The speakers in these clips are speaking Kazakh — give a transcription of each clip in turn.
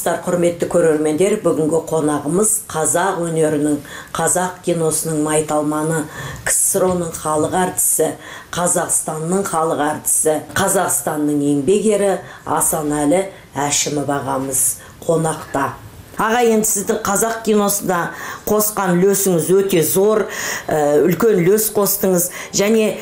армысыздар құрметті көрермендер бүгінгі қонағымыз қазақ өнерінің қазақ киносының майталманы ксро ның халық әртісі қазақстанның халық әртісі қазақстанның еңбек ері асанәлі әшімов ағамыз қонақта. Аға енді сіздің қазақ киносына қосқан үлесіңіз өте зор үлкен үлес қостыңыз және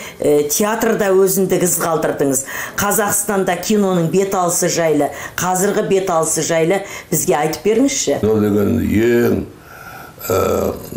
театрда өзіндік із қалдырдыңыз. Қазақстанда киноның бет алысы жайлы қазіргі бет алысы жайлы бізге айтып беріңізші. Кино деген ең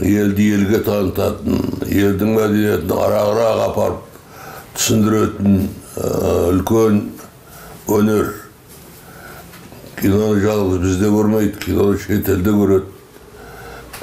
елді елге танытатын елдің мәдениетін арағырақ апарып түсіндіретін үлкен өнер. Киноны жалғыз бізде көрмейді киноны шетелде көреді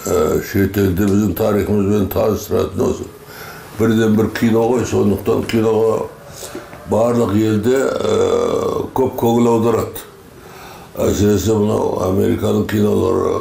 ә, шетелде біздің тарихымызбен таныстыратын осы бірден бір кино ғой сондықтан киноға барлық елде көп көңіл аударады әсіресе мынау американың кинолары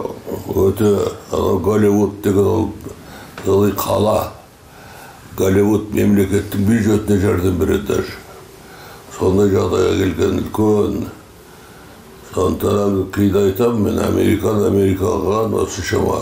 өте анау голливуд деген ол целый қала голливуд мемлекеттің бюджетіне жәрдем береді даже сондай жағдайға келген үлкен сондықтан кейде айтамын мен американ америкаға осыншама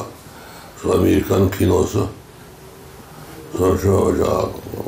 сол американың киносы соншама жаңағы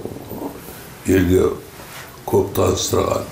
елге көп таныстырған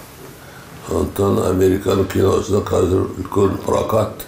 сондықтан американың киносына қазір үлкен прокат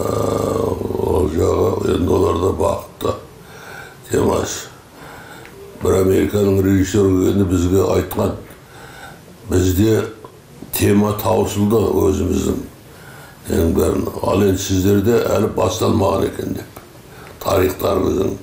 ол жағы енді оларда бақытты темас бір американың келгенде бізге айтқан бізде тема таусылды өзіміздің ненің бәрін ал енді сіздерде әлі басталмаған екен деп тарихтарыңыздың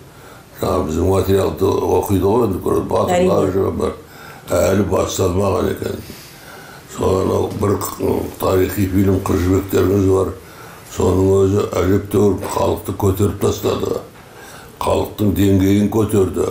жаңағы біздің материалды оқиды ғой енді батырлар әлі басталмаған екен сол анау бір тарихи фильм қыз жібектеріңіз бар соның өзі әжептәуір халықты көтеріп тастады халықтың деңгейін көтерді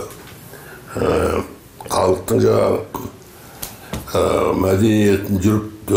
халықтың жаңағы мәдениетін жүріп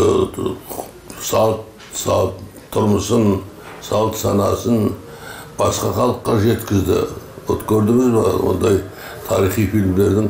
салт салт тұрмысын салт санасын басқа халыққа жеткізді вот көрдіңіз ба ондай тарихи фильмдердің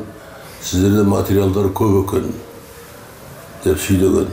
сіздерде материалдары көп екен деп сөйлеген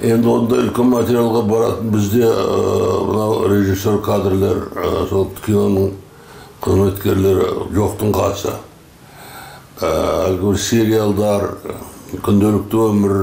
енді ондай үлкен материалға баратын бізде мынау режиссер кадрлер сол киноның қызметкерлері жоқтың қасы әлгі сериалдар күнделікті өмір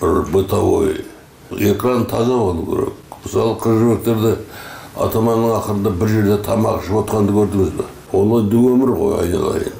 бір бытовой экран таза болу керек мысалы қыз жібектерде атаманның ақырында бір жерде тамақ ішіп отқанды көрдіңіз ба ол енді өмір ғой айналайын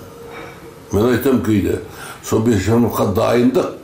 мен айтамын кейде сол бешбармаққа дайындық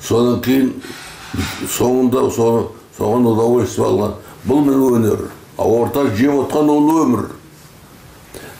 содан кейін соңында соны соған удовольствие алған. Бұл міне өнер. Ал орта жеп отқан ол өмір.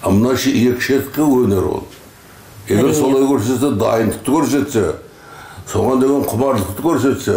А мына екі шеткі өнер ол. Егер солай көрсетсе дайындықты көрсетсе соған деген құмарлықты көрсетсе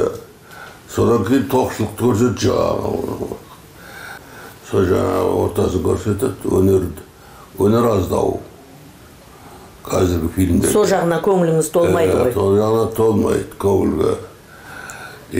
содан кейін тоқшылықты көрсетсе жаңағы сол жаңағы ортасын көрсетеді өнерді өнер аздау қазіргі фильмдер сол жағына көңіліңіз толмайды ғой сол жағына толмайды көңілге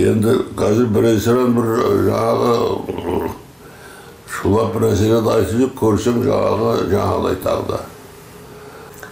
енді қазір бірен саран бір жаңағы шулап бір нәрселерді айтып жүріп көрсең жаңағы жаңағыдай тағы да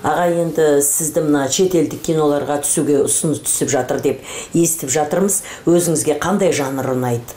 аға енді сізді мына шетелдік киноларға түсуге ұсыныс түсіп жатыр деп естіп жатырмыз. Өзіңізге қандай жанр ұнайды?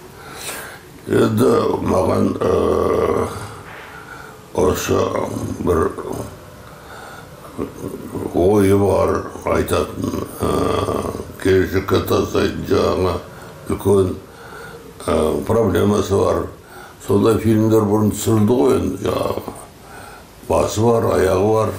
Енді маған осы бір ойы бар айтатын келешекке тастайтын жаңағы үлкен проблемасы бар. Сондай фильмдер бұрын түсірілді ғой енді жаңағы. Басы бар аяғы бар.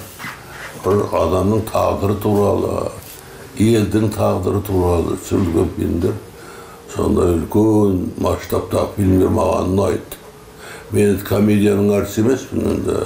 Бір адамның тағдыры туралы елдің тағдыры туралы түсірілген фильмдер сондай үлкен масштабтағы фильмдер маған ұнайды мен комедияның әртісі емеспін енді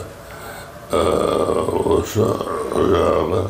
осы жаңағы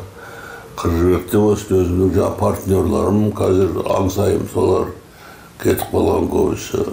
қыз жібекте осы өзімнің жаңағы партнерларым қазір аңсаймын солар кетіп қалған көбісі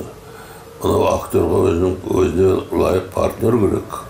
мынау актерға өзінің өзіне лайық партнер керек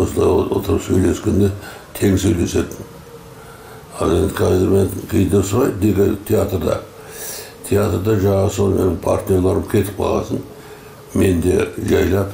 осылай отырып сөйлескенде тең сөйлесетін ал енді қазір мен кейде сұрайды театрда? Театрда жаңағы сол менің партнерларым кетіп қалғасын мен де жайлап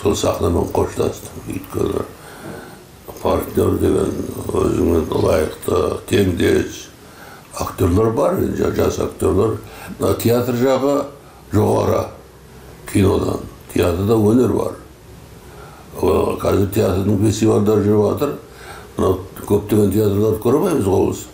сол сахнамен қоштастым. Өйткені партнер деген өзіңмен лайықты теңдес актерлар бар енді жа- жас актерлар мына театр жағы жоғары кинодан. Театрда өнер бар. Қазір театрдың фестивальдары жүріп жатыр. Мынау көптеген театрларды көре алмаймыз ғой біз.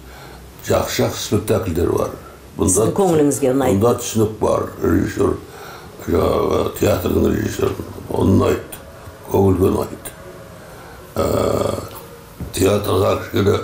Жақсы жақсы спектакльдер бар. Бұнда Сіздің көңіліңізге ұнайды. бұнда түсінік бар. Режиссер жаңағы театрдың режиссері оны ұнайды көңілге ұнайды. Ә, театрға кішкене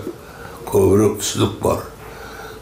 көбірек түсінік бар.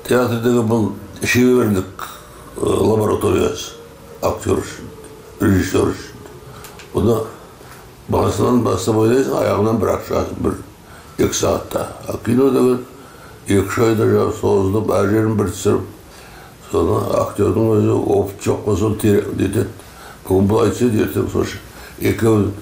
Театр деген бұл шеберлік лабораториясы актер үшін режиссер үшін. Бұны басынан бастап ойлайсың аяғынан бір ақ шығасың бір екі сағатта ал кино деген екі үш айда созылып әр жерін бір түсіріп соны актердің өзі опыт жоқ соны тере- нетеді бүгін былай түседі ертең сол екеуін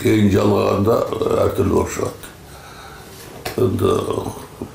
кейін жалғағанда әртүрлі болып шығады енді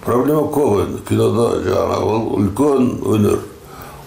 проблема көп енді кинода жаңағы ол үлкен өнер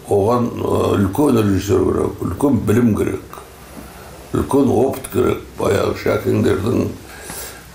оған үлкен режиссер керек үлкен білім керек үлкен опыт керек баяғы шәкеңдердің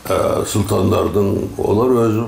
ә, сұлтандардың олар өзі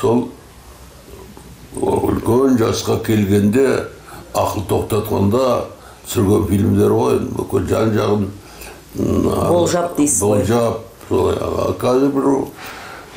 сол үлкен жасқа келгенде ақыл тоқтатқанда түсірген фильмдер ғой енді бүкіл жан жағын Болжап дейсіз ғой. болжап солай қазір бір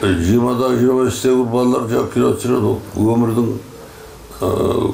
жиырмадағы жиырма бестегі балалар жаңағы кино түсіреді ол өмірдің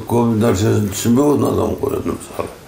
көп нәрсесін түсінбеген адам ғой енді мысалы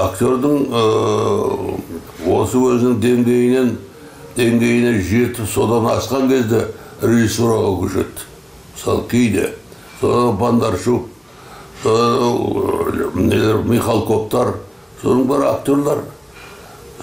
актердің осы өзінің деңгейінен деңгейіне жетіп содан асқан кезде режиссураға көшеді мысалы кейде содан бондарчук нелер михалковтар соның бәрі актерлар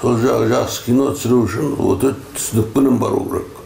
сол жағы жақсы кино түсіру үшін өте түсінік білім бару керек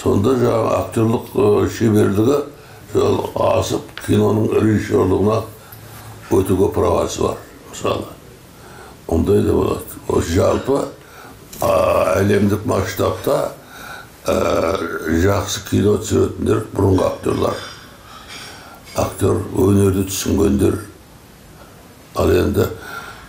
сонда жаңағы актерлық шеберлігі асып киноның режиссерлығына көп правасы бар мысалы ондай да болады осы жалпы ә, әлемдік масштабта ә, жақсы кино түсіретіндер бұрынғы актерлар актер өнерді түсінгендер ал енді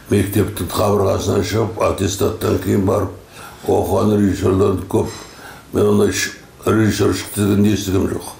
мектептің қабырғасынан шығып аттестаттан кейін барып оқыған режиссерлер көп мен ондай режиссер шықты дегенді естіген жоқ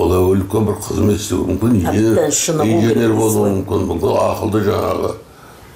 олар үлкен бір қызмет істеуі мүмкін инженер, болуы мүмкін мүмкін ақылды жаңағы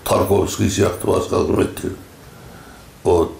тарковский сияқты басқа қызметтер вот.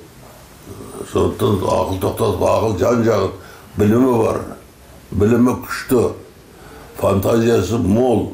Сондықтан ақыл тоқтатып ақыл жан жағын білімі бар білімі күшті фантазиясы мол.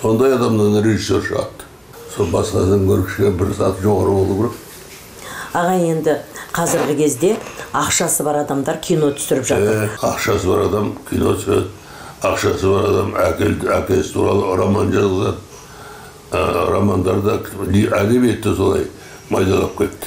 Сондай адамнан режиссер шығады. Сол басқасынан гөрі кішкене бір саты жоғары болу керек. Аға енді қазіргі кезде ақшасы бар адамдар кино түсіріп жатыр. Ә, ақшасы бар адам кино түсіреді. Ақшасы бар адам әкесі туралы роман жазған ә, романдарда ли- әдебиетте солай майдалап кетті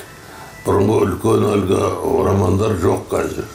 бұрынғы үлкен әлгі романдар жоқ қазір.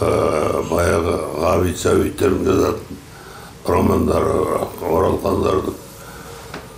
Ә, баяғы ғабит сәбиттердің жазатын романдары оралхандардың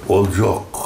ол жоқ.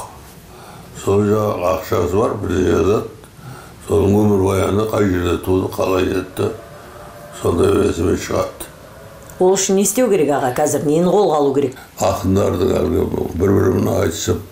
Сол жағы ақшасы бар бірдеңе жазады. Соның өмірбаяны қай жерде туды қалай нетті сондай резюме шығады. Ол үшін не істеу керек аға? Қазір нені қолға алу керек? Ақындардың әлгі бір бірімен айтысып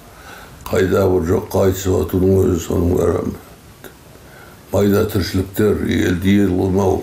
қайда бір жоққа айтысып жатудың өзі соның бәрі майда тіршіліктер елді ел қылмау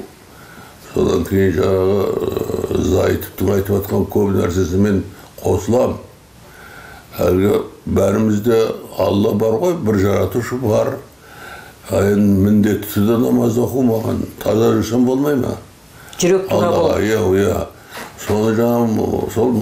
содан кейін жаңағы зайытовтың айтып жатқан көп нәрсесімен қосыламын әлгі бәрімізде алла бар ғой бір жаратушы бар. А енді міндетті де намаз оқу маған. Таза жүрсем болмай ма? Жүрек тура иә иә. Соны жаңағы сол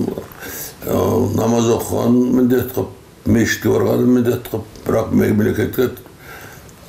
ә, намаз оқыған міндет қылып мешітке барғанын міндет қылып бірақ мемлекетке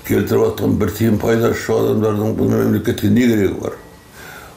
келтіріп жатқан бір тиын пайдасы жоқ адамдардың бұл мемлекетке не керегі бар?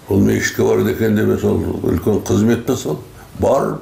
Ол мешітке барады екен деп сол үлкен қызмет па сол? Бар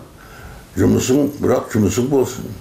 жұмысың бірақ жұмысың болсын.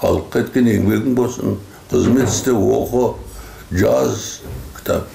Халыққа еткен еңбегің болсын. Қызмет істе оқы жаз кітап.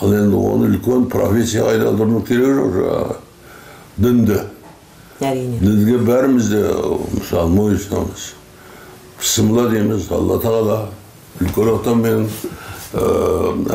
Ал енді оны үлкен профессияға айналдырудың керегі жоқ жаңағы. Дінді әрине дінге бәріміз де мысалы мойынсынамыз бісмілла дейміз алла тағала үлкен атам менің ә,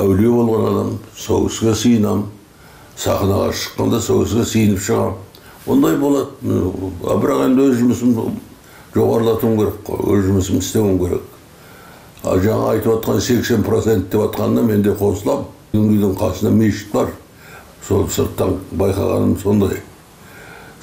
әулие болған адам сол кісіге сыйынамын сахнаға шыққанда сол кісіге сиынып шығамын ондай болады а бірақ енді өз жұмысымды жоғарылатуым керек қой өз жұмысымды істеуім керек ал жаңа айтып жатқан сексен процент деп жатқанына мен де қосыламын үйдің қасында мешіт бар сол сырттан байқағаным сондай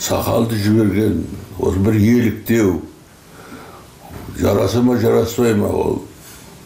сақалды жіберген. Осы бір еліктеу жараса ма жараспай ма ол?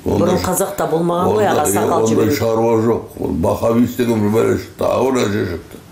Бұрын қазақта болмаған ғой аға сақал ондай жіберу. шаруа жоқ. Ол бақабис деген бір бәле шықты. Ауыр әже шықты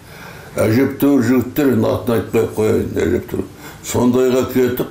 әжептәуір жігіттер енді атын айтпай ақ қояйын әжептәуір. Сондайға кетіп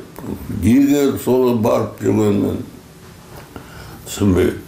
неге солай барып жүргенін түсінбеймін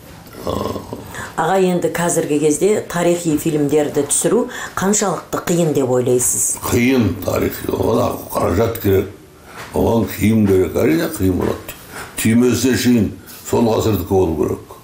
аға енді қазіргі кезде тарихи фильмдерді түсіру қаншалықты қиын деп ойлайсыз? Қиын тарих оған қаражат керек. Оған киім керек. Әрине қиын болады. Түймесіне шейін сол ғасырдікі болу керек.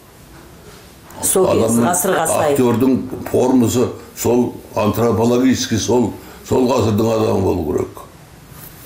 Сол ғасырға сай. актердің формасы сол антропологический сол сол ғасырдың адамы болу керек.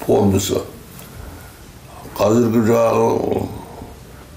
Формасы. Қазіргі жаңағы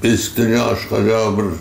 бесіктен жаңа шыққан жаңағы бір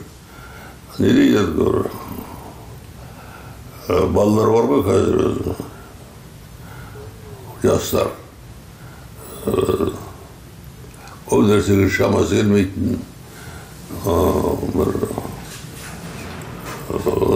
не дейді әлгі бір ә, балалар бар ғой қазір өзі жастар ол нәрсеге шамасы келмейтін бір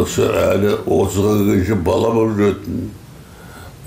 осы әлі отызға келгенше бала болып жүретін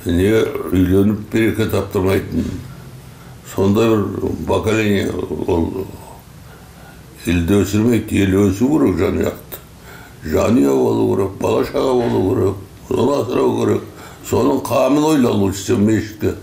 не үйленіп береке таптырмайтын сондай бір поколение ол елді өсірмейді ел өсу керек жан жақты жанұя болу керек бала шаға болу керек соны асырау керек соның қамын ойла лучше мешітке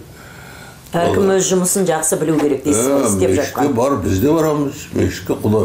әркім өз жұмысын жақсы білу керек дейсіз ғой істеп мешітке жатқан бар біз де барамыз мешітке құда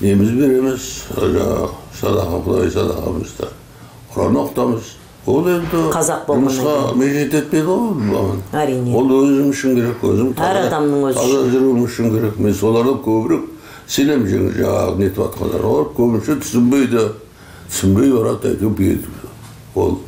неміз береміз жаңағы садақа құдай садақамызды құран оқытамыз ол енді Қазақ жұмысқа мешіт етпейді ғой маған әрине ол өзім үшін керек өзім Әр адамның өзі таза жүруім үшін керек мен солардан көбірек сенемін жаңағы нетіп жатқандар олар көбінше түсінбейді барады әйтеуір бет ол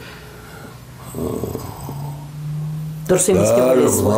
дұрыс емес деп ойлайсыз ғой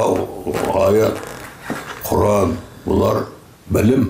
мынау аят құран бұлар білім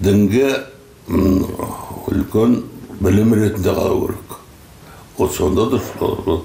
дінге үлкен білім ретінде қалу керек ол сонда дұрыс ол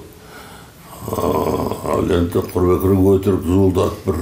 ал енді құрбекірі өтірік зуылдатып бір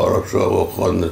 арабша оқыған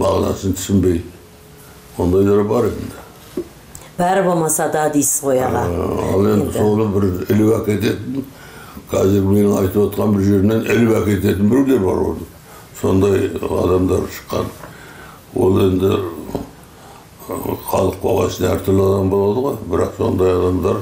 мағынасын түсінбей ондайлар бар енді бәрі болмаса да дейсіз ғой аға ал енді соны бір іліп әкететін қазір менің айтып отқан бір жерімнен іліп әкететін біреулер бар оны сондай адамдар шыққан ол енді халық болғасын әртүрлі адам болады ғой бірақ сондай адамдар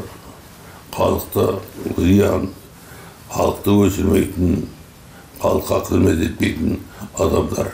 халықта зиян халықты өсірмейтін халыққа қызмет етпейтін адамдар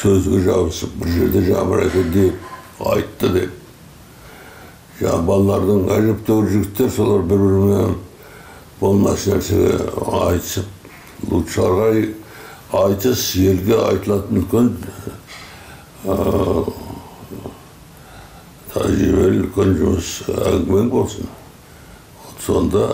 сөзге жабысып бір жерде жамыр екен деп айтты деп жаңағы балалардың әжептәуір жігіттер солар бір бірімен болмас нәрсеге айтысып лучше ары айтыс елге айтылатын үлкен тәжірибелі үлкен жұмыс әңгімең болсын сонда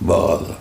бағалы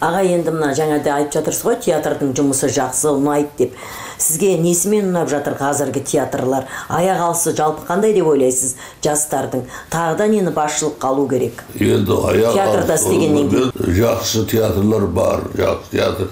аға енді мына жаңа да айтып жатырсыз ғой театрдың жұмысы жақсы ұнайды деп. Сізге несімен ұнап жатыр қазіргі театрлар? Аяқ алысы жалпы қандай деп ойлайсыз жастардың? Тағы да нені басшылыққа алу керек. Енді аяқ Театрда істегеннен кейін. жақсы театрлар бар жақсы театр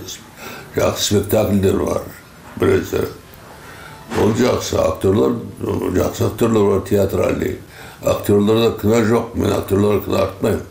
жақсы спектакльдер бар біресе ол жақсы актерлар жақсы актерлар бар театральный. Актерларда кінә жоқ мен актерларға кінә артпаймын.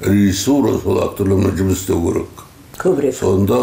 Режиссура сол актерлармен жұмыс істеу керек. Көбірек сонда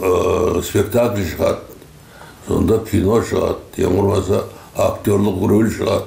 ә, спектакль шығады. Сонда кино шығады. Ең болмаса актерлық рөл шығады.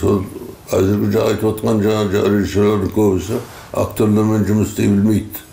Сол қазіргі жаңа айтып отқан жаңа режиссерлердің көбісі актерлермен жұмыс істей білмейді.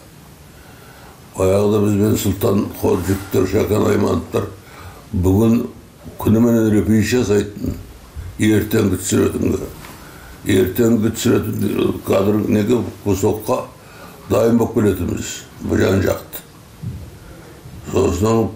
Баяғыда бізбен сұлтан жігіттер шәкен аймановтар бүгін күніменен репетиция жасайтын ертеңгі түсіретінге ертеңгі түсіретін кадр неге кусокқа дайын болып келетінбіз бір жан жақты сосын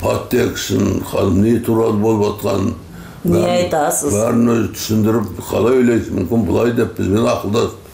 подтекстін не туралы болып жатқанын Не айтасыз? бәрін өзі түсіндіріп қалай ойлайсың мүмкін былай деп бізбен ақылдасып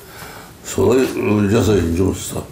солай жасайтын жұмысты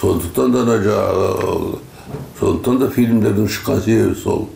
сондықтан да ана жаңағы сондықтан да фильмдердің шыққан себебі сол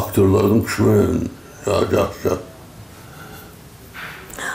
актерлардың күшімен жақсы жақсы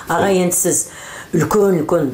аға енді сіз үлкен үлкен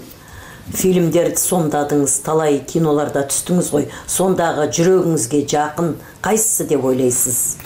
фильмдерді сомдадыңыз талай киноларда түстіңіз ғой. Сондағы жүрегіңізге жақын қайсысы деп ойлайсыз?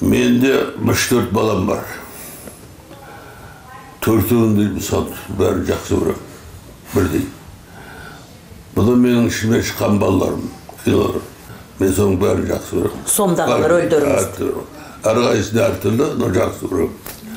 Менде үш төрт балам бар. Төртеуін де мысалы бәрін жақсы көремін бірдей. Бұл менің ішімнен шыққан балаларым кинолар. Мен соның бәрін жақсы көремін. Сомдаған Бәрін- рөлдеріңіз әртүрлі. әрқайсысын әртүрлі но жақсы көремін.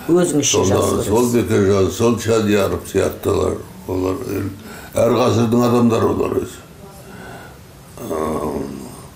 Өзіңізше жақсы сонда сол бекежан сол шадияров сияқтылар олар әр ғасырдың адамдары олар өзі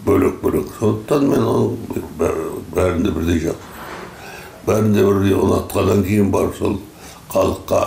бөлек бөлек сондықтан мен оның бә- бәрін де бірдей жақтым бәрін де бірдей ұнатқаннан кейін барып сол халыққа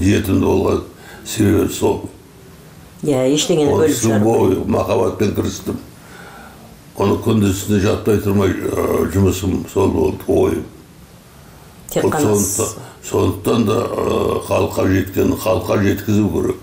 жетімді болған себебі сол иә ештеңені бөліп жармай бойы махаббатпен кірістім оны күндіз түні жатпай тұрмай жұмысым сол болды ойым тек қана сондықтан, да ә, халыққа жеткен халыққа жеткізу керек.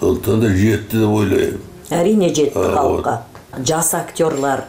Сондықтан да жетті деп ойлаймын. Әрине жетті Ә, халыққа. Жас актерлар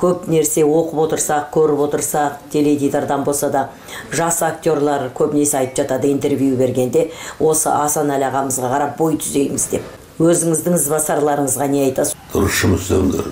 көп нәрсе оқып отырсақ көріп отырсақ теледидардан болса да жас актерлар көбінесе айтып жатады интервью бергенде осы асан әлі ағамызға қарап бой түзейміз деп. Өзіңіздің ізбасарларыңызға не айтасыз? Дұрыс жұмыс істеңдер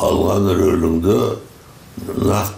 алған рөліңді нақ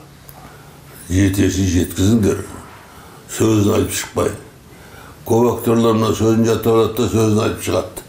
жетесін жеткізіңдер сөзін айтып шықпай көп актерлар мына сөзін жаттап да сөзін айтып шығады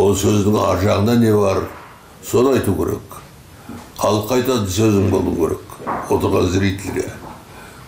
ол сөздің ар жағында не бар соны айту керек халыққа айтатын сөзің болу керек отырған зрительге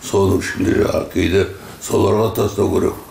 соның ішінде жаңағы кейде соларға тастау керек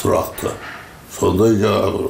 сұрақты сондай жаңағы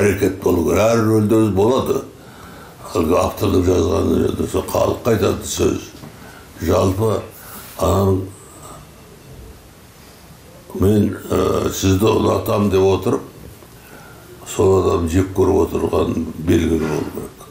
әрекет болу керек әр рөлде болады әлгі автордың жазған халыққа айтатын сөз жалпы ананың мен ә, сізді ұнатамын деп отырып сол адам жек көріп отырған белгілі болу керек.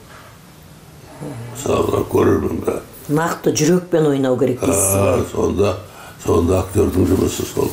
Мысалға көрерменге нақты жүрекпен ойнау керек дейсіз. Сонда сонда актердің жұмысы сол.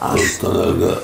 Сондықтан әлгі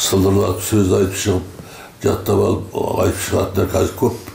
сылдырлатып сөз айтып шығып жаттап алып айтып шығатындар қазір көп.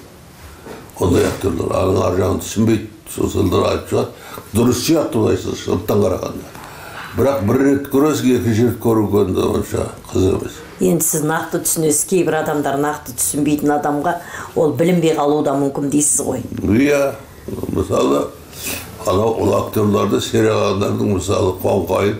Ондай актерлар аның ар жағын түсінбейді. Сылдыр айтып шығады дұрыс сияқты былайша шындықтан қарағанда. Бірақ бір рет көресің екінші рет көргенде онша қызық емес. Енді сіз нақты түсінесіз кейбір адамдар нақты түсінбейтін адамға ол білінбей қалуы да мүмкін дейсіз ғой. Иә мысалы анау ұлы актерларды сериалдардың мысалы қоңқайып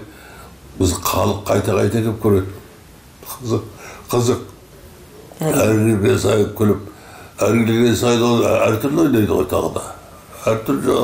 біз халық қайта қайта келіп көреді. Қызық қызық. Әр келген сайын күліп әр келген сайын ол әртүрлі ойнайды ғой тағы да. Әртүрлі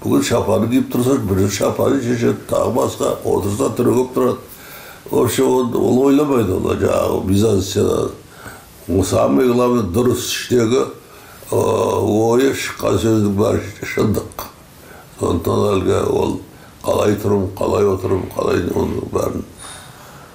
бүгін шапаны киіп тұрса бірі шапанын шешеді тағы басқа отырса түрегеп тұрады вообще ол, ойламайды ол жаңағы мизансцена самый главный дұрыс іштегі ойы шыққан сөздің бәрі шындық сондықтан әлгі ол қалай тұрым қалай отырым қалай оның бәрін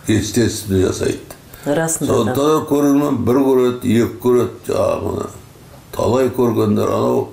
естественно жасайды расында да сондықтан көрермен бір көреді екі көреді жаңағы талай көргендер анау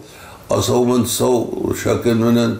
асау мен тұсау шәкен менен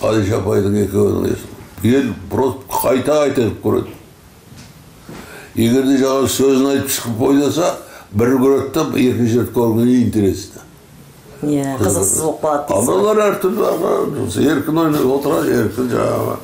қадиша апайдың екеуінің несі ел просто қайта қайта келіп көреді. Егер де жаңағы сөзін айтып шығып ойнаса бір көреді да екінші рет көргенде интересно иә қызықсыз болып қалады дейсіз ғой аналар әртүрлі еркін ойнап отырады еркін жаңағы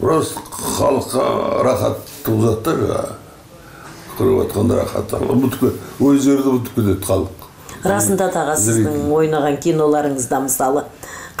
просто халыққа рахат туғызады да жаңағы көріп жатқанда рахат. Өздері де ұмытып кетеді халық. Расында да аға сіздің ойнаған киноларыңызда мысалы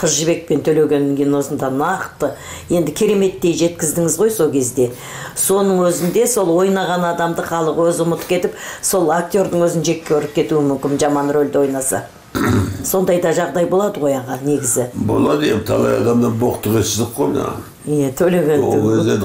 қыз жібек пен төлегеннің киносында нақты. Енді кереметтей жеткіздіңіз ғой сол кезде. Соның өзінде сол ойнаған адамды халық өзі ұмытып кетіп сол актердің өзін жек көріп кетуі мүмкін жаман рөлді ойнаса. Сондай да жағдай болады ғой аға негізі. Болады енді талай адамдар боқтық ессіздік қой мына. Иә ол төлеген кезде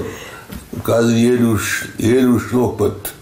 қазір елу үш елу үш жыл болып кетті.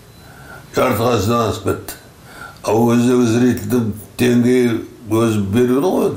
Жарты ғасырдан асып кетті. Ал ол кездегі зрительдің деңгейі өзі белгілі ғой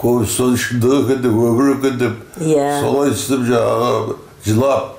көбісі соның ішінде екен деп өмір екен деп Иә. солай істеп жаңағы жылап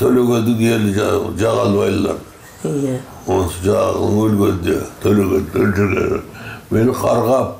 төлегеннің елі жаңағы жағалбайлар иә осы жағының өлгенде төлеген өлтірген мені қарғап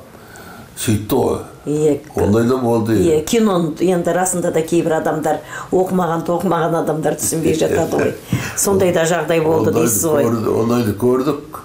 сөйтті ғой иә ондай да болды иә киноны енді расында да кейбір адамдар оқымаған тоқымаған адамдар түсінбей жатады ғой сондай да жағдай болды дейсіз ғой ондайды көрдік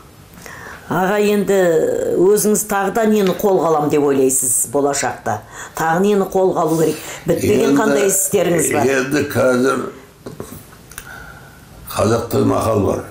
аға енді өзіңіз тағы да нені қолға алам деп ойлайсыз болашақта? Тағы нені қолға алу керек? Бітпеген Енді- қандай істеріңіз бар? енді қазір қазақта мақал бар.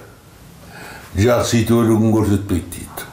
Жақсы ит өлігін көрсетпейді дейді.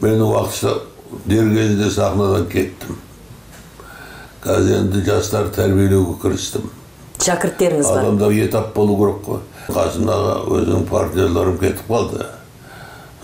Мен уақытша дер кезінде сахнадан кеттім. Қазір енді жастар тәрбиелеуге кірістім. Шәкірттеріңіз бар. Адамда етап болу керек қой. Қасымдағы өзінің партнерлерім кетіп қалды.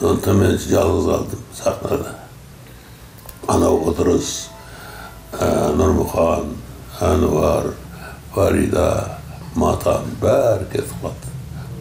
Сондықтан мен жалғыз қалдым сахнада анау отырыс ә, нұрмұхан әнуар фарида матан бәрі кетіп қалды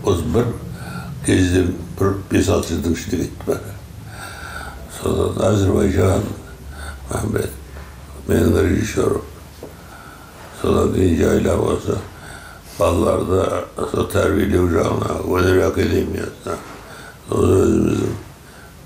осы бір кезде бір бес алты жылдың ішінде кетті бәрі содан әзірбайжан махамбет менің режиссерім содан кейін жайлап осы балаларды сол тәрбиелеу жағына өнер академиясына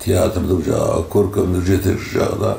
театрдың жаңағы көркемдік жетекші жағына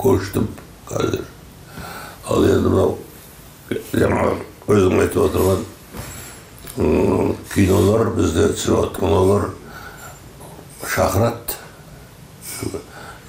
көштім қазір ал енді мынау жаңағы өзің айтып отырған кинолар бізде түсіп жатқан олар шақырады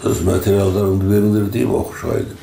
сосын материалдарыңды беріңдер деймін оқып шығайын деп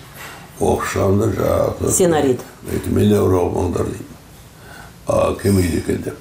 оқып шығамын да жаңағы Сценарийді. Айтты миллион оқымаңдар деймін а келмейді екен деп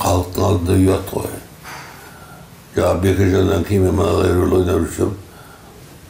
халықтың алдында ұят қой жаңағы бекежаннан кейін мен мынадай рөл ойнап жүрсем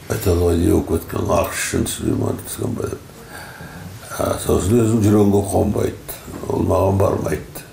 айтады ғой не болып кеткен ақш үшін ма түскен ба деп сосын өзім жүрегімге қонбайды ол маған бармайды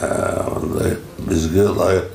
ондай бізге лайық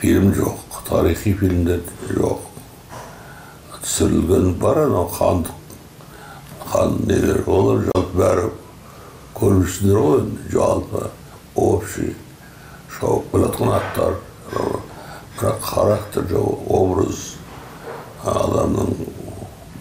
фильм жоқ тарихи фильмдер жоқ түсірілген бар анау хандық хан нелер олар жалпы бәрі көрмішсіңдер ғой енді жалпы общий шауып келатқан аттар бірақ характер жоқ образ адамның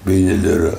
бейнелері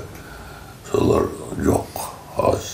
солар жоқ аз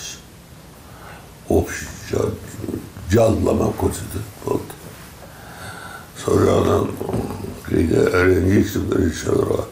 общий жа- жалпылама көрсетеді болды сол жағынан кейде ренжисің режиссерға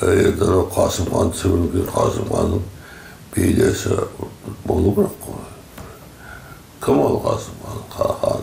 енді анау қасымхан түсірілген қасымханның бейнесі болу керек қой кім ол қасымхан Қа- хан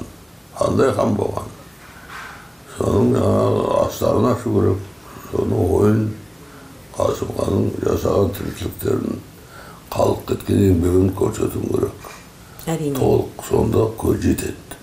қандай хан болған соның жаңағы астарын ашу керек соның ойын қасымханның жасаған тіршіліктерін халық кеткен еңбегін көрсету керек әрине толық сонда көз жетеді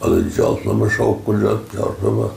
ал енді жалпылама шауып келе жатып жалпылама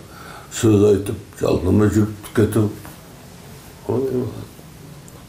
сөз айтып жалпылама жүріп кету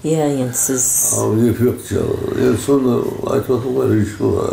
иә енді сіз эффект енді соны айтып отырмын ғой режиссура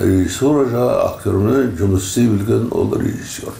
режиссура жаңағы актермен жұмыс істей білген ол режиссер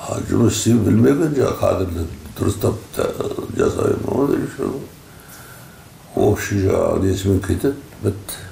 а жұмыс істей білмеген жаңағы кадрды дұрыстап та- жасай ол режиссер общий жаңағы несімен кетеді бітті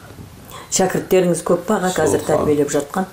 шәкірттеріңіз көп па аға қазір тәрбиелеп жатқан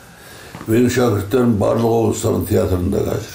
менің шәкірттерім барлық облыстардың театрында қазір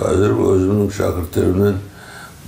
қазір өзімнің шәкірттерімнен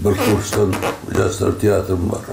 бір курстан жастар театрым бар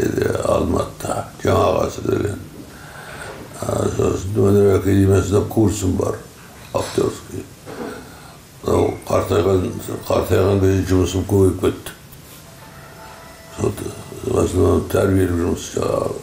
деді алматыда жаңа ғасыр деген Ә, сосын өнер академиясында курсым бар актерский мынау қартайған қартайған кезде жұмысым көбейіп кетті сол в основном тәрбиелік жұмыс жаңағы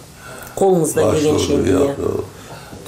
қолыңыздан келгенше Başladı, иә yaptı.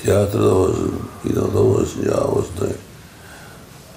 Tiyatroda olsun, kinoda olsun, ya olsun.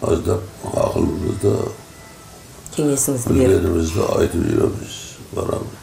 Azdap akılımızda, кеңесіңізді беріп bilgilerimizde айтып жүреміз, барамыз.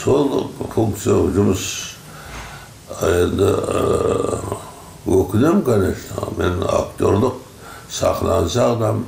Сол функция жұмыс енді өкінемін, конечно, мен актерлық сахнаны сағынамын.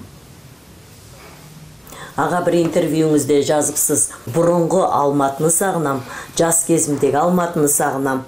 аға бір интервьюңізде жазыпсыз бұрынғы алматыны сағынам жас кезімдегі алматыны сағынам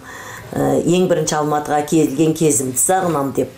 ең бірінші алматыға келген кезімді сағынам деп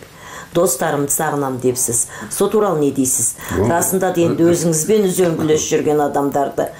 достарымды сағынам депсіз. Сол туралы не дейсіз? Расында да енді өзіңізбен үзеңгілес жүрген адамдарды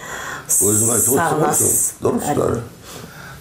Өзің айтып отырсың дұрыстар.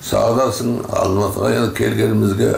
Сағынасың Алматыға енді келгенімізге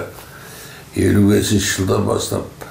елу бесінші жылдан бастап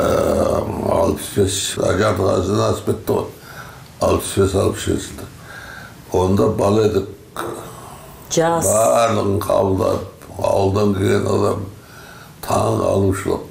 алпыс бес жарты ғасырдан асып кетті ғой. алпыс бес алпыс жеті жылда. Онда бала едік. Жас. Барлығын қабылдап ауылдан келген адам таң алушылық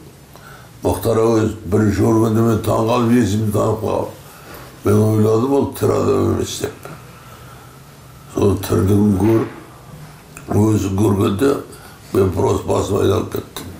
мұхтар әуезов бірінші көргенде мен таң қалып есімді танып қалып мен ойладым ол тірі адам емес деп сол тірлігін көріп өзін көргенде мен просто басым айналып кеттім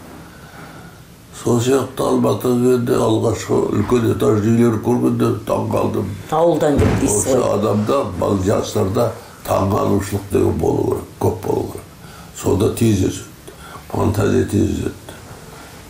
сол сияқты алматыға келгенде алғашқы үлкен этажды үйлерді көргенде таң қалдым ауылдан деп дейсіз осы адамда бал жастарда таңғалушылық деген болу керек көп болу керек сонда тез өседі фантазия тез өседі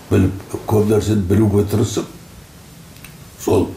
біліп көп нәрсені білуге тырысып сол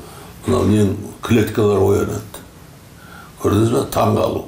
мынау ең клеткалар оянады көрдіңіз ба таңғалу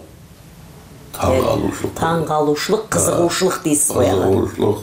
таңғалушылық таңғалушылық қызығушылық дейсіз ғой қызығушылық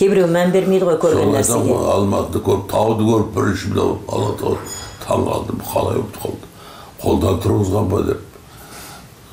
кейбіреу мән бермейді ғой көрген нәрсеге алматыны көріп тауды көріп бірінші мынау алатау таң қалдым қалай болып қалды қолдан тұрғызған ба деп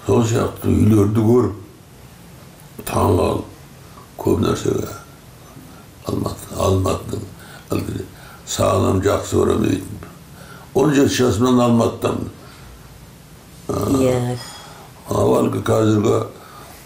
сол сияқты үйлерді көріп таң қалып көп нәрсеге алматы алматының әлгі сағынам жақсы жеті жасымнан алматыдамын иә анау әлгі қазіргі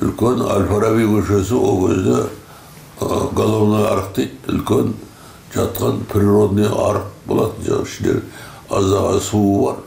үлкен әл фараби көшесі ол кезде головной арық дейді үлкен жатқан природный арық болатын жаңағы ішінде аздаған суы бар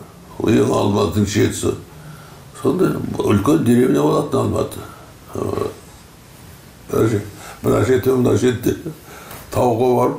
ең алматының шетісі сондай үлкен деревня болатын алматы мына жер- мына тауға барып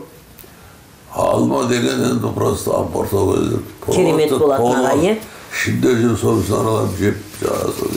алма деген енді просто кезде Керемет болатын аға, иә? ішінде жүріп сонысын аралап жеп жаңағы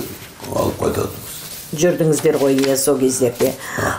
алып қайтатынбыз жүрдіңіздер ғой иә сол кездерде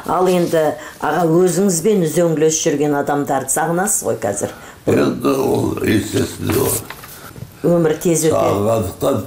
ал енді аға өзіңізбен үзеңгілес жүрген адамдарды сағынасыз ғой қазір енді ол естественно ол өмір тез өтеді сағынғандықтан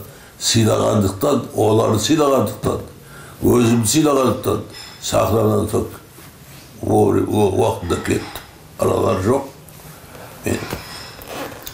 сыйлағандықтан оларды сыйлағандықтан өзімді сыйлағандықтан сахнадан уақытында кетті аралар жоқ мен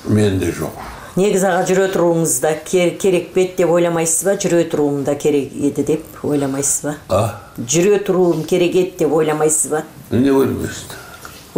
менде жоқ негізі аға жүре тұруыңыз да ке- керек пе еді деп ойламайсыз ба жүре тұруым да керек еді деп ойламайсыз ба а жүре тұруым керек еді деп ойламайсыз ба не ойлайсың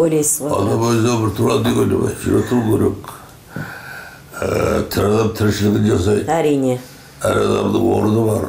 ойлайсыз ғой адам өзі өмір туралы деп ойламайды жүре тұру керек тірі адам тіршілігін жасайды әрине әр адамның орны бар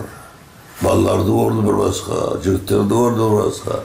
балалардың орны бір басқа жігіттердің орны бір басқа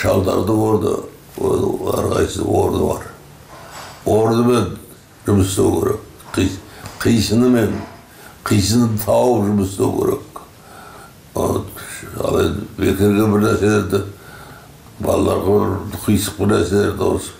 шалдардың орны оның әрқайсысының орны бар орнымен жұмыс істеу керек Қи- қисынымен қисынын тауып жұмыс істеу керек ал енді бекерге бір нәрселерді балаларға бір қисық бір нәрселерді ұрыс-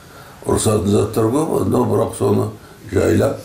ұрысатын заттар көп но бірақ соны жайлап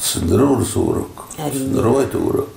түсіндіріп ұрысу керек түсіндіріп айту керек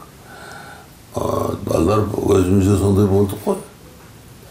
балалар өзіміз де сондай болдық қой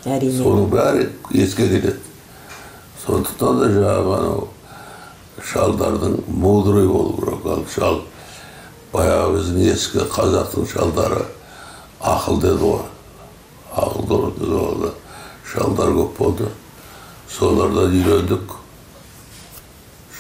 әрине соның бәрі еске келеді сондықтан да жаңағы анау шалдардың мудрый болу керек ал шал баяғы біздің ескі қазақтың шалдары ақылды еді ғой ақылды шалдар көп болды солардан үйрендік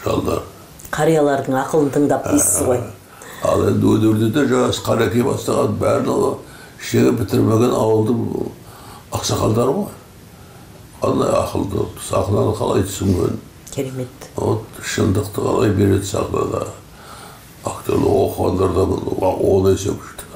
шалдар қариялардың ақылын тыңдап дейсіз ғой ал енді өнерде де жаңағы қареки бастаған ол ештеңе бітірмеген ауылдың ақсақалдары ғой. Қандай ақылды сахнаны қалай түсінген? Керемет. Вот шындықты қалай береді сахнада актерлер оқығандардан он есе күшті.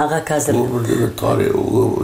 Аға қазір өмір деген тарих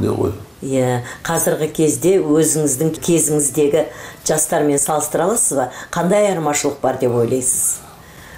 не ғой? Иә қазіргі кезде өзіңіздің кезіңіздегі жастармен салыстыра аласыз ба? Қандай айырмашылық бар деп ойлайсыз?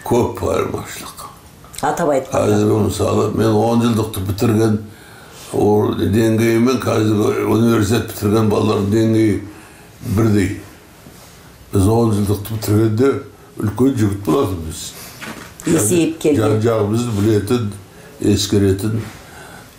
Көп айырмашылық атап айтқанда қазіргі мысалы мен он жылдықты бітірген ол деңгейі мен қазіргі университет бітірген балалардың деңгейі бірдей біз он жылдықты бітіргенде үлкен жігіт болатынбыз есейіп жан келген жағымызды білетін ескеретін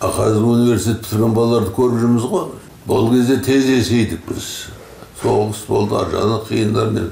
а қазір университет бітірген балаларды көріп жүрміз ғой ол кезде тез есейдік біз соғыс болды аржаны қиындармен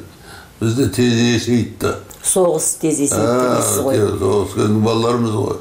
біз де тез есейдік та соғыс тез есейіп дейсіз ғой. соғыс кездің балаларымыз ғой.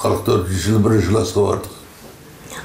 Қырық төртінші жылы бірінші классқа бардық.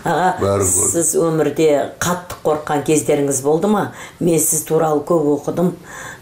Аға сіз өмірде қатты қорыққан кездеріңіз болды ма? Мен сіз туралы көп оқыдым.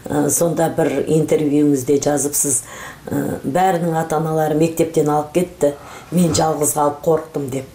Ә, сонда бір интервьюіңізде жазыпсыз. Ә, бәрінің ата аналары мектептен алып кетті. Мен жалғыз қалып қорықтым деп.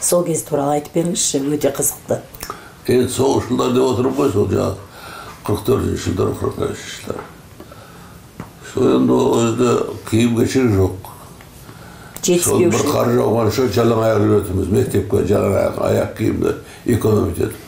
Сол кез туралы айтып беріңізші өте қызықты. Енді соғыс жылдар деп отырмын ғой сол жаңағы қырық төртінші жылдар қырық бесінші жылдар сол енді ол киім кешек жоқ сол бір жетіспеушілік қар жауғанша жалаң аяқ жүретінбіз мектепке жалаң аяқ аяқ киімді экономить етіп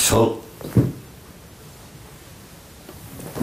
сол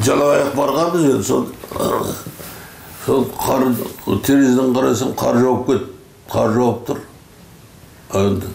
жалаң аяқ барғанбыз енді сол сол қар терезеден қарасам қар жауып кетті қар жауып тұр енді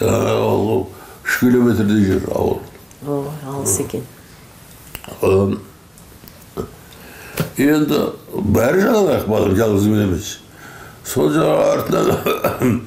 ауыл үш километрдей жер ауыл алыс екен енді бәрі жалаң аяқ балам жалғыз мен емес. Сол жаңағы артынан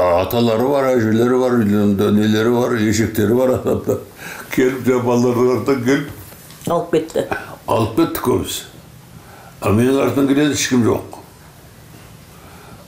аталары бар әжелері бар нелері бар ешектері бар атамда келіп жаңағы балалардың артынан келіп алып кетті. алып кеттік көбісі. Ал менің артынан келеді ешкім жоқ.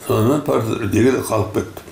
Сонымен деген қалып кеттім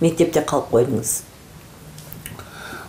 мектепте қалып қойдыңыз.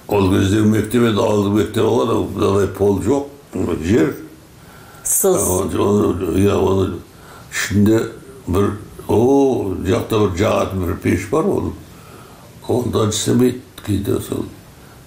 Ол кездегі мектеп енді ауылдық мектеп болған пол жоқ жер. Сыз оны- оны- иә оның ішінде бір о жақта бір жағатын бір пеш бар ол онда істемейді кейде сол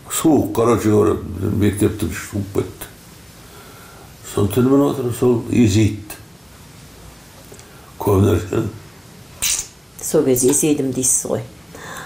суық короче говоря мектептің іші суып кетті соны түнімен отырып сол есейді көп нәрсені сол кезде есейдім дейсіз ғой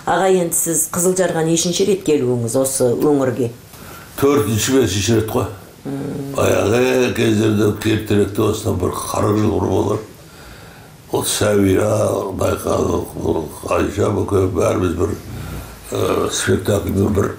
аға енді сіз қызылжарға нешінші рет келуіңіз осы өңірге төртінші бесінші рет қой баяғы кездерде ертеректе осыдан бір қырық жыл бұрын болар. Ол сәбира байқадық ол айша бүке бәріміз бір ә, спектакльмен бір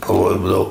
по моему мынау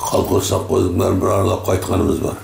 колхоз совхоздың бәрін бір аралап қайтқанымыз бар.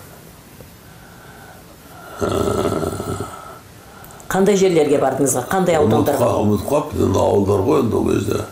Қандай жерлерге бардыңыз қандай аудандарға ұмытып қалыппын енді ауылдар ғой енді ол кезде.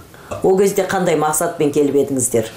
Ол кезде қандай мақсатпен келіп едіңіздер?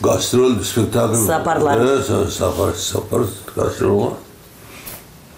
Гастроль спектакль Сапарлар. Сапар сапар гастроль ғой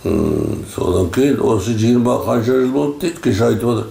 содан кейін осы жиырма қанша жыл болды дейді кеше айтып отыр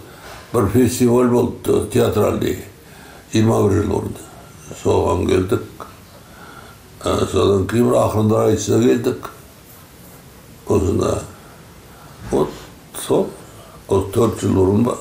бір фестиваль болды театральный жиырма бір жыл бұрын соған келдік содан кейін бір ақындар айтысына келдік осында вот сол осы төрт жыл бұрын ба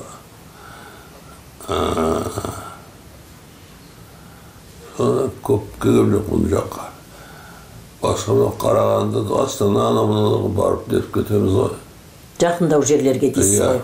содан көп келгем жоқ бұл жаққа басқа мынау қарағанды астана анау мынау барып нетіп кетеміз ғой жақындау жерлерге дейсіз Иә. ғой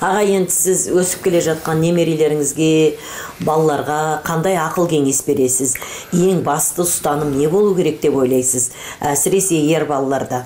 аға енді сіз өсіп келе жатқан немерелеріңізге балаларға қандай ақыл кеңес бересіз? Ең басты ұстаным не болу керек деп ойлайсыз? Әсіресе ер балаларда.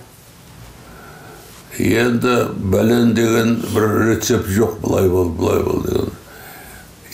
Енді бәлен деген бір рецепт жоқ былай бол былай бол деген.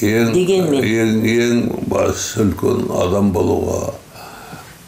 Ең Дегенмен? ең ең басты үлкен адам болуға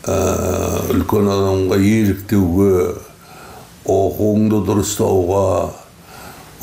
ә, үлкен адамға еліктеуге оқуыңды дұрыстауға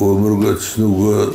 өмірге түсінуге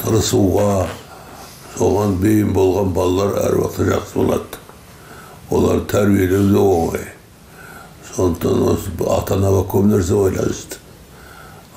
тырысуға соған бейім болған балалар әр уақытта жақсы болады олар тәрбиелеу де оңай сондықтан осы ата анаға көп нәрсе ойланысты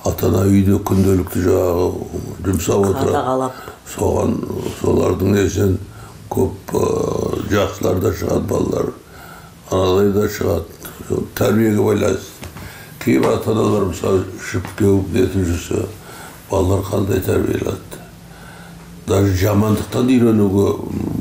ата ана үйде күнделікті жаңағы жұмсап отырады қадағалап соған солардың несінен көп жақсылар да шығады балалар анадай да шығады тәрбиеге байланысты кейбір ата аналар мысалы ішіп кеуіп нетіп жүрсе балалар қандай тәрбие даже жамандықтан үйренуге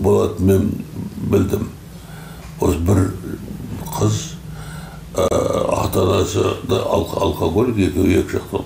болады мен білдім осы бір қыз ә, ата анасы алкоголик екеуі екі жақта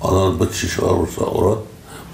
ананы бітші шығарса ұрады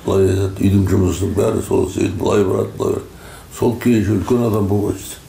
былай айтады үйдің жұмысының бәрі сол істейді былай барады былай барады сол кейін үлкен адам болып өсті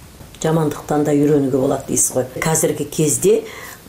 жамандықтан да үйренуге болады дейсіз ғой қазіргі кезде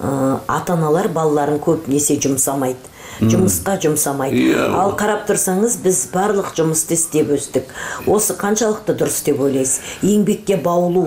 ә, ата аналар балаларын көбінесе жұмсамайды жұмысқа жұмсамайды Иә. ал қарап тұрсаңыз біз барлық жұмысты істеп өстік осы қаншалықты дұрыс деп ойлайсыз еңбекке баулу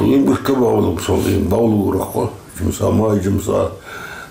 еңбекке баулу сол баулу керек қой жұмсамай жұмса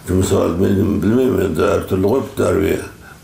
жұмса мен білмеймін енді әртүрлі ғой тәрбие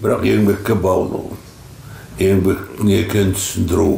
бірақ еңбекке баулу еңбектің екенін түсіндіру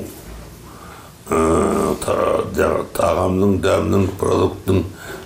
тағамның дәмнің продукттың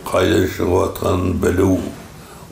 қайдан шығып жатқанын білу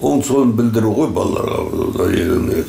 оның соны білдіру ғой балаларға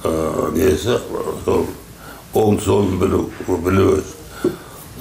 Ол несі сол оң солын білу білу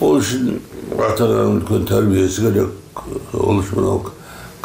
ол үшін ата ананың үлкен тәрбиесі керек ол үшін мынау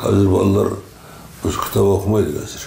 қазір балалар біз кітап оқымайды қазір.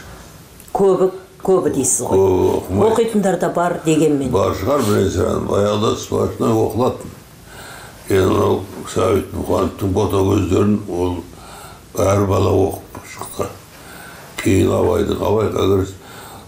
Көбі көбі дейсіз ғой. Көбі оқымайды. оқитындар да бар дегенмен. Бар шығар бірен саран баяғыда сплошной оқылатын. Енді мынау сәбит мұқановтың ботагөздерін ол әр бала оқып шықты. Кейін абайдың абайға кіріс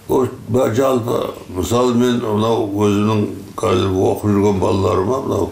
ол ба- жалпы мысалы мен мынау өзімнің қазіргі оқып жүрген балаларыма мынау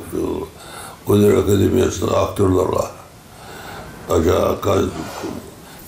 өнер академиясының актерларға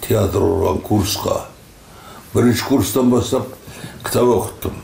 театр құрған курсқа бірінші курстан бастап кітап оқыттым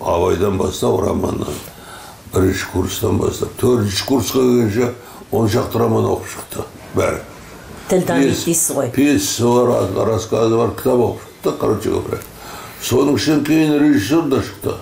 абайдан бастап романнан бірінші курстан бастап төртінші курсқа келгенше он шақты роман оқып шықты бәрі тіл дамиды дейсіз ғой пьеса бар рассказы бар кітап оқып шықты короче говоря соның ішінен кейін режиссер да шықты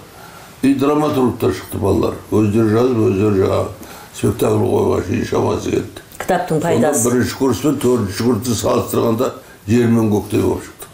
и драматург та шықты балалар өздері жазып өздері жаңағы спектакль қойған шейін шамасы келді кітаптың сонда пайдасы бірінші курс пен төртінші курсты салыстырғанда жер мен көктей болып шықты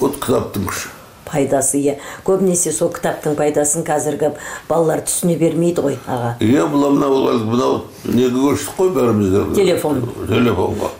вот кітаптың күші пайдасы иә көбінесе сол кітаптың пайдасын қазіргі балалар түсіне бермейді ғой аға иә мына мынау мынау неге көштік қой бәріміз де Телефон. телефонға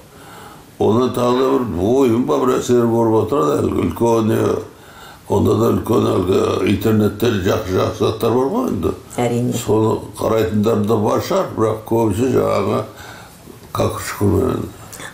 оны тағы да бір ойым бар бір әсер болып отырады әлгі үлкен онда да үлкен әлгі интернетте жақсы жақсы заттар бар ғой енді әрине соны қарайтындар да бар шығар бірақ көбісі жаңағы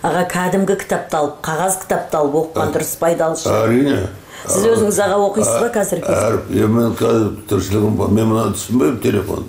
аға кәдімгі кітапты алып қағаз кітапты алып оқыған дұрыс пайдалы шығар. әрине. Сіз өзіңіз аға оқисыз ба қазіргі кезде? мен қазір тіршілігім мен мынаны түсінбеймін телефон.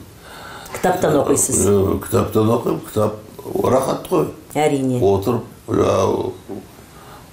Кітаптан оқисыз? кітаптан оқимын кітап рахат қой. Әрине. Отырып жаңағы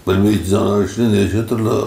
білмейтін заман ішінде неше түрлі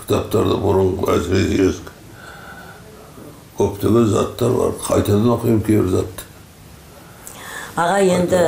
кітаптарда бұрын әсіресе ескі көптеген заттар бар. Қайтадан оқимын кейбір затты. Аға енді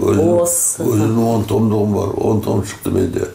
осы өзімнің он томдығым бар он том шықты менде.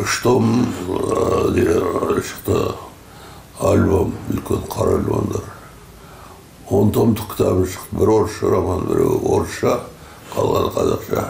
Үш том не, шықты альбом үлкен қара альбомдар. Он томдық кітабым шықты бір орысша роман біреуі орысша қалғаны қазақша.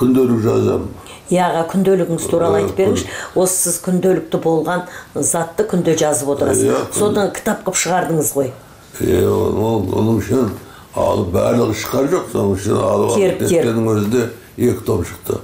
Күнделік жазамын иә аға күнделігіңіз туралы айтып беріңізші. осы сіз күнделікті болған затты күнде жазып отырасыз. Иә, соны кітап қылып шығардыңыз ғой. Ол оның үшін алып барлығы шыққан жоқ соның үшін алып алып кеткеннің өзінде екі том шықты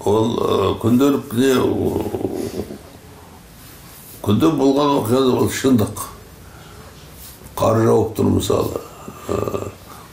ол ы, күнделік не ы, күнде болған оқиға ол шындық қар жауып тұр мысалы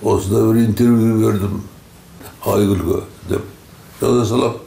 осындай бір интервью бердім айгүлге деп жаза саламын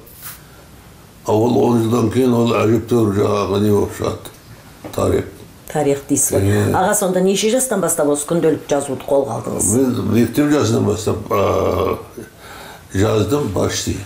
а ол он жылдан кейін ол әжептәуір жаңағы не болып шығады тарих тарих дейсіз ғой. Аға сонда неше жастан бастап осы күнделік жазуды қолға алдыңыз? Мен мектеп жасынан бастап жаздым почти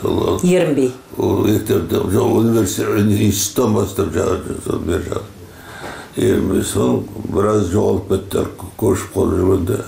сол ерінбей. мектепте жоқ университет институттан бастап жаздым сол бері жаздым. Соң біраз жоғалып кетті көшіп қонып жүргенде.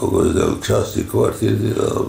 Ол кезде частный квартира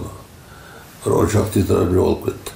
бір он шақты тетрадь жоғалып кетті.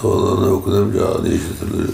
Содан өкінемін жаңағы неше түрлі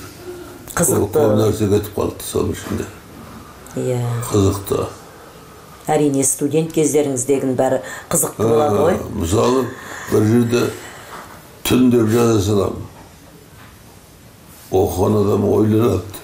қызықты көп нәрсе кетіп қалды соның ішінде иә қызықты әрине студент кездеріңіздегінің бәрі қызықты болады ғой мысалы бір жерде түн деп жаза саламын оқыған адам ойланады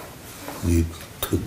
не түн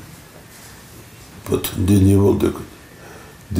бұл түнде не болды екен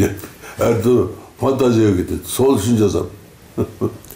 деп әртүрлі фантазияға кетеді сол үшін жазамын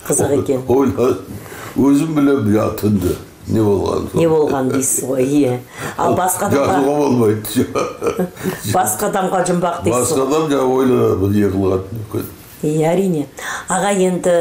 Қызық екен. ойласын өзім білемін я түнде не болғанын не болған дейсіз ғой иә. Ал басқа адамға жазуға болмайды. Басқа адамға жұмбақ дейсіз басқа адам жаңағы ойланады бұл не қылған иә әрине. Аға енді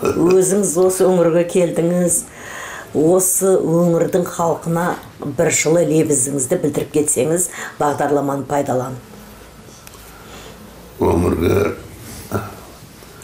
өзіңіз осы өңірге келдіңіз. Осы өңірдің халқына бір жылы лебізіңізді білдіріп кетсеңіз бағдарламаны пайдаланып. Өмірге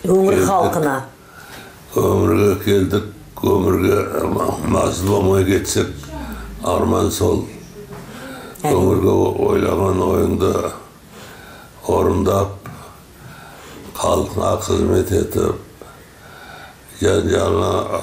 өңір халқына. Өмірге келдік. Өмірге мазы болмай кетсек арман сол өмірге ойлаған ойыңды орындап халқыңа қызмет етіп жан жағыңа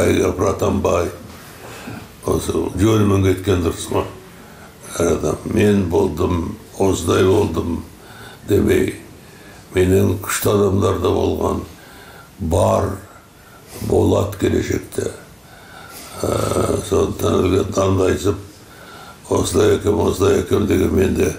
әйгеріп атанбай осы жөнімен кеткен дұрыс қой әр адам мен болдым осындай болдым демей менен күшті адамдар да болған бар болады келешекте сондықтан әлгі дандайсып осылай екем осылай екем деген мен де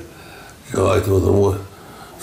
жаңа айтып отырмын ғой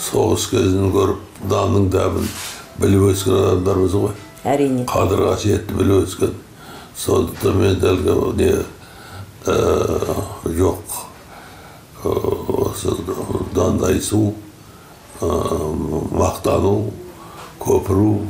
соғыс кезін көріп нанның дәмін біліп өскен адамдармыз ғой әрине қадір қасиетті біліп өскен сондықтан мен әлгі не жоқ осы дандайсу мақтану көпіру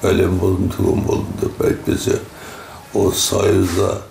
осы бәлем болдым түгім болдым деп әйтпесе осы союзда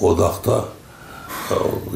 одақта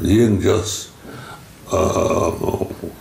ең жас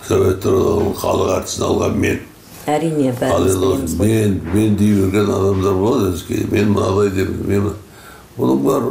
советтер одағының халық әртісін алған мен әрине бәріміз мен мен дей берген адамдар болады мен мынадай деп мен бұның бәрі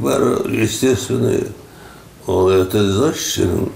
бәрі естественный ол это значит сенің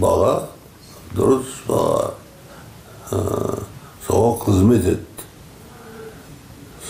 баға дұрыс баға соған қызмет ет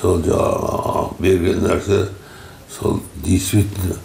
сол жаңағы берген нәрсе сол действительно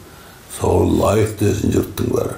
соған лайық десін жұрттың бәрі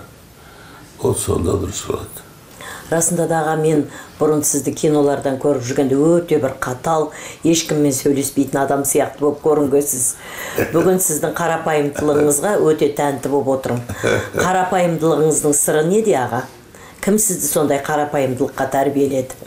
вот сонда дұрыс болады расында да аға мен бұрын сізді кинолардан көріп жүргенде өте бір қатал ешкіммен сөйлеспейтін адам сияқты болып көрінгенсіз. Бүгін сіздің қарапайымдылығыңызға өте тәнті болып отырмын. Қарапайымдылығыңыздың сыры неде аға? Кім сізді сондай қарапайымдылыққа тәрбиеледі?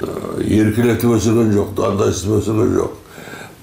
Еркелетіп өсірген жоқ дандайсыз өсірген жоқ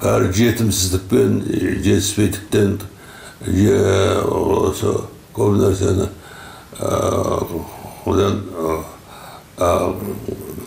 бәрі жетімсіздікпен жетіспейтіктен же- осы көп нәрсені одан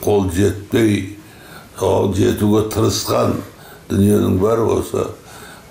қол жетпей соған жетуге тырысқан дүниенің бәрі осы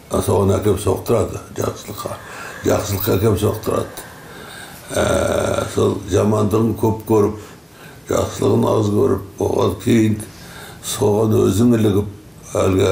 соған әкеп соқтырады жақсылыққа жақсылыққа әкеп соқтырады сол жамандығын көп көріп жақсылығын аз көріп оған кейін соған өзің ілігіп әлгі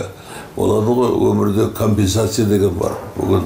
болады ғой өмірде компенсация деген бар бүгін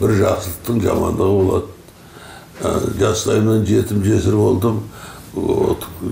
бір жақсылықтың жамандығы болады. Ә, жастайымнан жетім жесір болдым.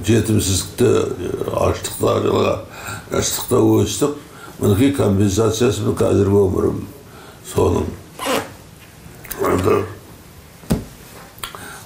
Жетімсіздікте аштықта жылға аштықта өстік. Мінекей компенсациясы міне қазіргі өмірім соның. Енді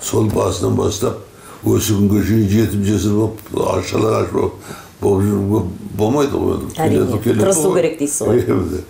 сол басынан бастап осы күнге шейін жетім жесір болып аш жалаңаш болып болып жүруге болмайды ғой Келеді- келеді тырысу керек дейсіз ғой.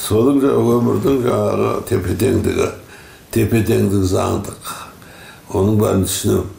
Соның жаңағы өмірдің жаңағы тепе теңдігі тепе теңдік заңдық оның бәрін түсінемін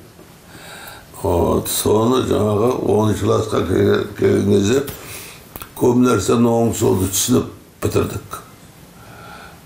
вот соны жаңағы оныншы классқа келген кезде көп нәрсені оң солды түсініп бітірдік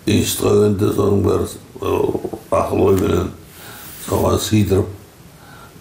институтқа келгенде соның бәрі ақыл ойменен соған сыйдырып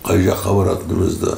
қай жаққа баратынымызды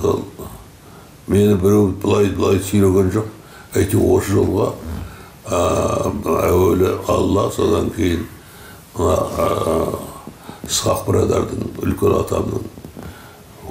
сол мені біреу былай былай сүйреген жоқ әйтеуір осы жолға әуелі алла содан кейін мына ысқақ бірадардың үлкен атамның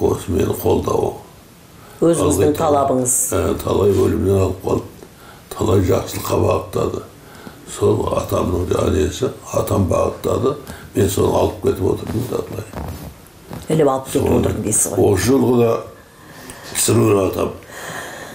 осы мені қолдауы өзіңіздің талабыңыз. Ә, талай өлімнен алып қалды. Талай жақсылыққа бағыттады сол атамның несі атам бағыттады. Мен соны алып кетіп отырдым да былай. Іліп алып кетіп отырдым дейсіз ғой. осы жолғы да кісірөр атам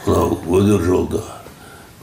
мынау өнер жолда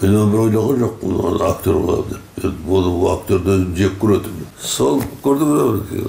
мен өмір ойлаған жоқпын оны актер боламын деп бұл актерді өзім жек көретінмін сол көрдіңіз бе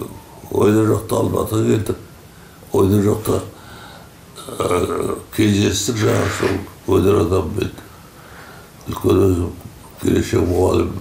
ойда жоқта алматыға келдік ойда жоқта кездестік жаңағы сол өнер адамымен үлкен өзім келешек мұғалім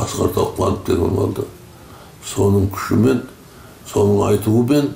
асқар тоқманов деген болды соның күшімен соның айтуымен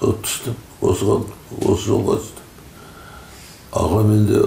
түстім осыған осы жолға түстім аға менде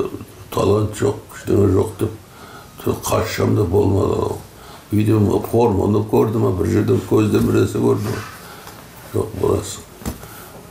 талант жоқ ештеңе жоқ деп қашсам да болмады үйде м- форманы көрдім бір жерден көзден бір нәрсе көрдім жоқ боласың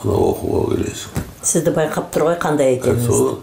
мына оқуға келесің сізді байқап тұр ғой қандай екеніңізді соның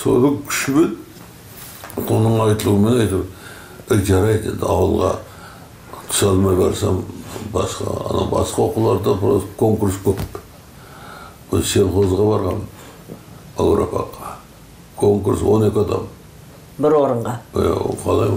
соның күшімен оның айтылуымен әйтеуір «Ей, жарайды енді ауылға түсе алмай барсам басқа ана басқа оқуларда просто конкурс көп осы селхозға барғанмын агропакқа конкурс он екі адам бір орынға қалай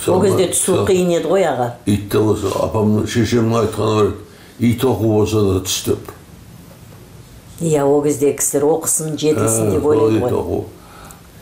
түсе ол кезде түсу қиын еді ғой аға ит те болса апамның шешемнің айтқаны бар еді ит оқу болса да түс деп иә ол кезде кісілер оқысын жетілсін деп ойлайды ғой оқу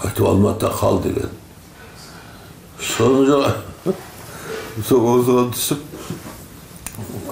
әйтеуір алматыда қал деген соны сол осыған түсіп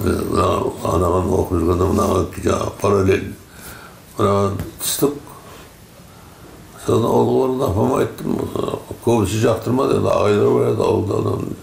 анаған оқып жүргенде мынаған жаңағы параллель мынаған түстік соны барғанда апама айттым көбісі жақтырмады енді ағайлар бар еді ауылда ананы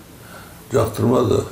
жақтырмады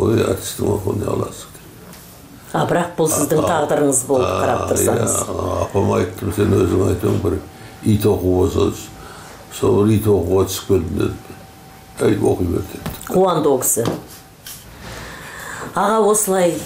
ой әртістің оқуын не аласың а бірақ бұл сіздің тағдырыңыз болып қарап тұрсаңыз. апама айттым сен өзің айтуың бір ит оқу болса сол ит оқуға түсіп келдім деді әй оқи бер деді қуанды ол кісі. Аға осылай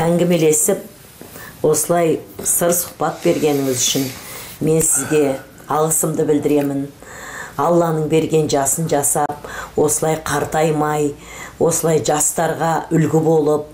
әңгімелесіп осылай сыр сұхбат бергеніңіз үшін мен сізге алғысымды білдіремін. Алланың берген жасын жасап осылай қартаймай осылай жастарға үлгі болып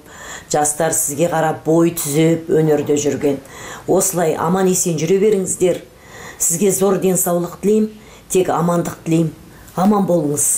жастар сізге қарап бой түзеп өнерде жүрген. Осылай аман есен жүре беріңіздер. Сізге зор денсаулық тілеймін тек амандық тілеймін аман болыңыз.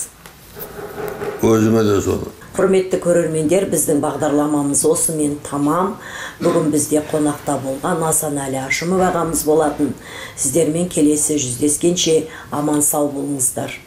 Өзіме де соны құрметті көрермендер біздің бағдарламамыз осымен тамам. Бүгін бізде қонақта болған асанәлі әшімов ағамыз болатын. Сіздермен келесі жүздескенше аман сау болыңыздар.